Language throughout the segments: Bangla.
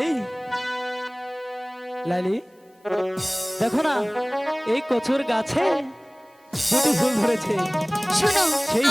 লাইলি লাইলি দেখো না এই কচুর গাছে দুটি ফুল ধরেছে। শোনো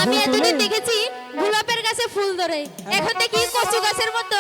আমি এতদিন দেখেছি গোলাপের গাছে ফুল ধরে। এখন দেখি কচু গাছের মতো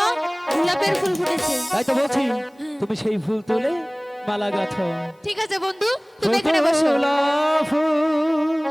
গোলাপের ফুল ফুটেছে। তাই তো বলছি তুমি সেই ফুল তুলে মালা গাথো। ঠিক আছে বন্ধু তুমি এখানে বসো। ফুল,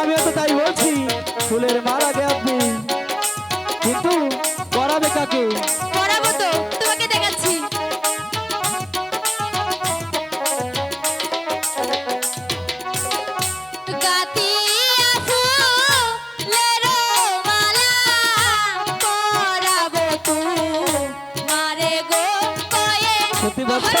সত্যি বলছো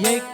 Yeah.